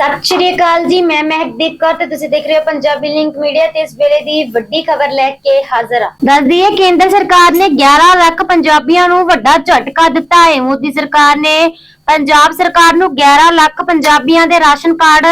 ਸਤਿ ਸ਼੍ਰੀ ਅਕਾਲ ਜੀ, ਮੈਂ ਮਹਿਕਦੀਪ ਕੌਰ ਤੇ ਤੁਸੀਂ ਦੇਖ ਰਹੇ ਹੋ ਪੰਜਾਬੀ ਲਿੰਕ ਮੀਡੀਆ ਤੇ ਇਸ ਵੇਲੇ ਦੀ ਵੱਡੀ ਖਬਰ ਲੈ ਕੇ ਹਾਜ਼ਰ ਹਾਂ। ਦੱਸ ਦਈਏ, ਕੇਂਦਰ ਸਰਕਾਰ ਨੇ 11 ਲੱਖ ਪੰਜਾਬੀਆਂ ਨੂੰ ਵੱਡਾ ਝਟਕਾ ਦਿੱਤਾ ਹੈ। ਮੋਦੀ ਸਰਕਾਰ ਨੇ ਪੰਜਾਬ ਸਰਕਾਰ ਨੂੰ 11 ਲੱਖ ਪੰਜਾਬੀਆਂ ਦੇ ਰਾਸ਼ਨ ਕਾਰਡ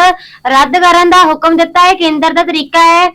ਰੱਦ ਕਰਨ ਦਾ ਹੁਕਮ ਦਿੱਤਾ ਹੈ। ਕੇਂਦਰ ਦਾ ਤਰੀਕਾ ਹੈ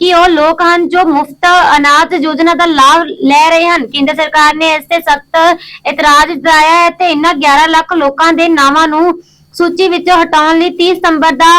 ਕਿ ਉਹ ਲੋਕ ਹਨ ਜੋ ਮੁਫਤ ਅਨਾਜ ਯੋਜਨਾ ਦਾ ਲਾਭ ਲੈ ਰਹੇ ਹਨ। ਕੇਂਦਰ ਸਰਕਾਰ ਨੇ ਇਸ ਤੇ ਸਖਤ ਇਤਰਾਜ਼ ਜਤਾਇਆ ਹੈ ਤੇ ਇਹਨਾਂ 11 ਲੱਖ ਲੋਕਾਂ ਦੇ ਨਾਵਾਂ ਨੂੰ ਸੂਚੀ ਵਿੱਚੋਂ ਹਟਾਉਣ ਲਈ 30 ਸਤੰਬਰ ਦਾ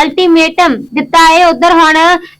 ਅਲਟੀਮੇਟਮ ਦਿੱਤਾ ਹੈ। ਉਧਰ ਹੁਣ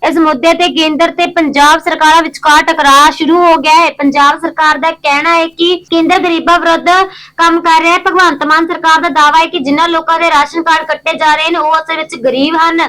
ਇਸ ਮੁੱਦੇ ਤੇ ਕੇਂਦਰ ਤੇ ਪੰਜਾਬ ਸਰਕਾਰਾਂ ਵਿਚਕਾਰ ਟਕਰਾਅ ਸ਼ੁਰੂ ਹੋ ਗਿਆ ਹੈ। ਪੰਜਾਬ ਸਰਕਾਰ ਦਾ ਕਹਿਣਾ ਹੈ ਕਿ ਕੇਂਦਰ ਗਰੀਬਾਂ ਵਿਰੁੱਧ ਕੰਮ ਕਰ ਰਿਹਾ ਹੈ। ਭਗਵੰਤ ਮਾਨ ਸਰਕਾਰ ਦਾ ਦਾਅਵਾ ਹੈ ਕਿ ਜਿਨ੍ਹਾਂ ਲੋਕਾਂ ਦੇ ਰਾਸ਼ਨ ਕਾਰਡ ਕੱਟੇ ਜਾ ਰਹੇ ਨੇ, ਉਹ ਅਸਲ ਵਿੱਚ ਗਰੀਬ ਹਨ।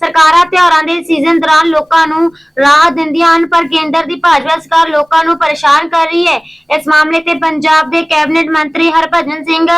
ਸਰਕਾਰਾਂ ਤਿਉਹਾਰਾਂ ਦੇ ਸੀਜ਼ਨ ਦੌਰਾਨ ਲੋਕਾਂ ਨੂੰ ਰਾਹਤ ਦਿੰਦੀਆਂ ਹਨ, ਪਰ ਕੇਂਦਰ ਦੀ ਭਾਜਪਾ ਸਰਕਾਰ ਲੋਕਾਂ ਨੂੰ ਪਰੇਸ਼ਾਨ ਕਰ ਰਹੀ ਹੈ। ਇਸ ਮਾਮਲੇ ਤੇ ਪੰਜਾਬ ਦੇ ਕੈਬਨਿਟ ਮੰਤਰੀ ਹਰਭਜਨ ਸਿੰਘ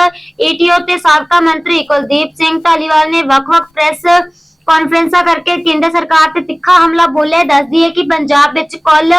ਏਟੀਓ ਤੇ ਸਾਬਕਾ ਮੰਤਰੀ ਕੁਲਦੀਪ ਸਿੰਘ ਧਾਲੀਵਾਲ ਨੇ ਵੱਖ-ਵੱਖ ਪ੍ਰੈਸ ਕਾਨਫਰੰਸਾਂ ਕਰਕੇ ਕੇਂਦਰ ਸਰਕਾਰ ਤੇ ਤਿੱਖਾ ਹਮਲਾ ਬੋਲਿਆ। ਦੱਸਦੀ ਹੈ ਕਿ ਪੰਜਾਬ ਵਿੱਚ ਕੁੱਲ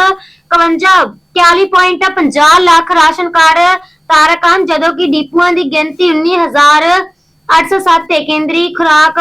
51 40.50 ਲੱਖ ਰਾਸ਼ਨ ਕਾਰਡ ਕਾਰਕ ਹਨ, ਜਦੋਂ ਕਿ ਡਿਪੂਆਂ ਦੀ ਗਿਣਤੀ 19807 ਹੈ ਕੇਂਦਰੀ ਖੁਰਾਕ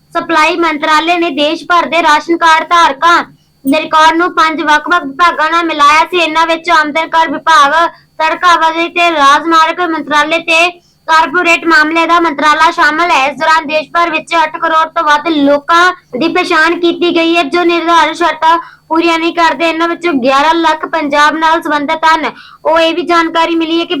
ਸਪਲਾਈ ਮੰਤਰਾਲੇ ਨੇ ਦੇਸ਼ ਭਰ ਦੇ ਰਾਸ਼ਨ ਕਾਰਡ ਧਾਰਕਾਂ ਦੇ ਰਿਕਾਰਡ ਨੂੰ ਪੰਜ ਵੱਖ-ਵੱਖ ਵਿਭਾਗਾਂ ਨਾਲ ਮਿਲਾਇਆ ਸੀ। ਇਹਨਾਂ ਵਿੱਚ ਆਮਦਨ ਕਰ ਵਿਭਾਗ ਸੜਕ ਆਵਾਜਾਈ ਤੇ ਰਾਜਮਾਰਗ ਮੰਤਰਾਲੇ ਤੇ ਕਾਰਪੋਰੇਟ ਮਾਮਲੇ ਦਾ ਮੰਤਰਾਲਾ ਸ਼ਾਮਲ ਹੈ। ਇਸ ਦੌਰਾਨ ਦੇਸ਼ ਭਰ ਵਿੱਚ 8 ਕਰੋੜ ਤੋਂ ਵੱਧ ਲੋਕਾਂ ਦੀ ਪਛਾਣ ਕੀਤੀ ਗਈ ਹੈ, ਜੋ ਨਿਰਧਾਰਿਤ ਸ਼ਰਤਾਂ ਪੂਰੀਆਂ ਨਹੀਂ ਕਰਦੇ। ਇਹਨਾਂ ਵਿੱਚੋਂ 11 ਲੱਖ ਪੰਜਾਬ ਨਾਲ ਸੰਬੰਧਿਤ ਹਨ। ਉਹ ਇਹ ਵੀ ਜਾਣਕਾਰੀ ਮਿਲੀ ਹੈ ਕਿ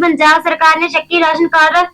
ਪੰਜਾਬ ਸਰਕਾਰ ਨੇ ਸ਼ੱਕੀ ਰਾਸ਼ਨ ਕਾਰਡ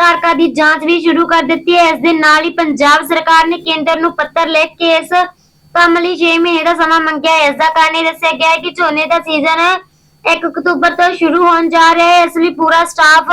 ਧਾਰਕਾਂ ਦੀ ਜਾਂਚ ਵੀ ਸ਼ੁਰੂ ਕਰ ਦਿੱਤੀ ਹੈ। ਇਸ ਦੇ ਨਾਲ ਹੀ ਪੰਜਾਬ ਸਰਕਾਰ ਨੇ ਕੇਂਦਰ ਨੂੰ ਪੱਤਰ ਲਿਖ ਕੇ ਇਸ ਕੰਮ ਲਈ 6 ਮਹੀਨੇ ਦਾ ਸਮਾਂ ਮੰਗਿਆ ਹੈ। ਇਸ ਦਾ ਕਾਰਨ ਇਹ ਦੱਸਿਆ ਗਿਆ ਹੈ ਕਿ ਝੋਨੇ ਦਾ ਸੀਜ਼ਨ 1 ਅਕਤੂਬਰ ਤੋਂ ਸ਼ੁਰੂ ਹੋਣ ਜਾ ਰਿਹਾ ਹੈ। ਇਸ ਲਈ ਪੂਰਾ ਸਟਾਫ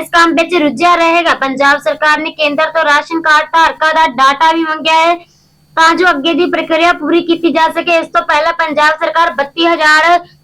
ਇਸ ਕੰਮ ਵਿੱਚ ਰੁੱਝਿਆ ਰਹੇਗਾ। ਪੰਜਾਬ ਸਰਕਾਰ ਨੇ ਕੇਂਦਰ ਤੋਂ ਰਾਸ਼ਨ ਕਾਰਡ ਧਾਰਕਾਂ ਦਾ ਡਾਟਾ ਵੀ ਮੰਗਿਆ ਹੈ ਤਾਂ ਜੋ ਅੱਗੇ ਦੀ ਪ੍ਰਕਿਰਿਆ ਪੂਰੀ ਕੀਤੀ ਜਾ ਸਕੇ। ਇਸ ਤੋਂ ਪਹਿਲਾਂ ਪੰਜਾਬ ਸਰਕਾਰ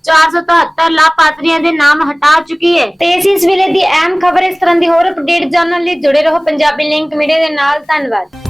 32473 ਲਾਭਪਾਤਰੀਆਂ ਦੇ ਨਾਮ ਹਟਾ ਚੁੱਕੀ ਹੈ। ਤੇ ਇਸ ਇਸ ਵੇਲੇ ਦੀ ਅਹਿਮ ਖਬਰ ਇਸ ਤਰ੍ਹਾਂ ਦੀ ਹੋਰ ਅਪਡੇਟ ਜਾਣਨ ਲਈ ਜੁੜੇ ਰਹੋ ਪੰਜਾਬੀ ਲਿੰਕ ਮੀਡੀਆ ਦੇ ਨਾਲ। ਧੰਨਵਾਦ।